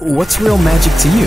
what's real magic to you?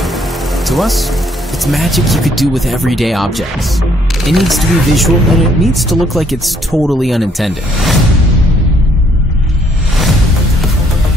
To us, it's magic you could do with everyday objects. It needs to be visual and it needs to look like it's totally unintended.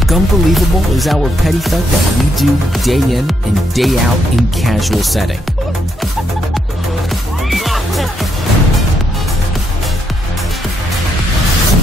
Gumbelievable is our petty effect that we do day in and day out in casual setting.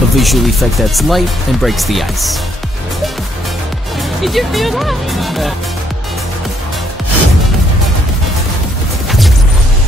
A visual effect that's light and breaks the ice. Did you feel that?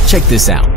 Check this out.